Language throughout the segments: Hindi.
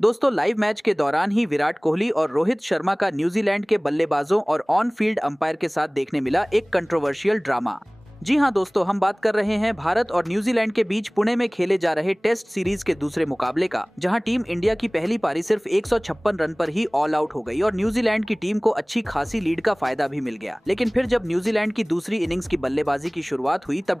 दोस्तों लाइव मैच के दौरान ही विराट कोहली और रोहित शर्मा का न्यूजीलैंड के बल्लेबाजों और ऑन फ़ील्ड अंपायर के साथ देखने मिला एक कंट्रोवर्शियल ड्रामा जी हाँ दोस्तों, हम बात कर रहे हैं भारत और न्यूजीलैंड के बीच पुणे में खेले जा रहे टेस्ट सीरीज़ के दूसरे मुकाबले का, जहाँ टीम इंडिया की पहली पारी सिर्फ़ एक सौ छप्पन रन पर ही ऑल आउट हो गई और न्यूजीलैंड की टीम को अच्छी खासी लीड का फ़ायदा भी मिल गया। लेकिन फिर जब न्यूजीलैंड की दूसरी इनिंग्स की बल्लेबाजी की शुरुआत हुई, तब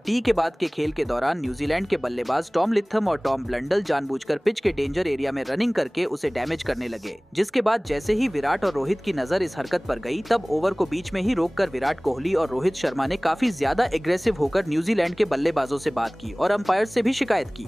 टी के बाद के खेल के दौरान न्यूजीलैंड के बल्लेबाज टॉम लिथम और टॉम ब्लंडल जानबूझकर पिच के डेंजर एरिया में रनिंग करके उसे डैमेज करने लगे। जिसके बाद जैसे ही विराट और रोहित की नज़र इस हरकत पर गई, तब ओवर को बीच में ही रोककर विराट कोहली और रोहित शर्मा ने काफ़ी ज़्यादा एग्रेसिव होकर न्यूजीलैंड के बल्लेबाजों से बात की और अंपायर से भी शिकायत की।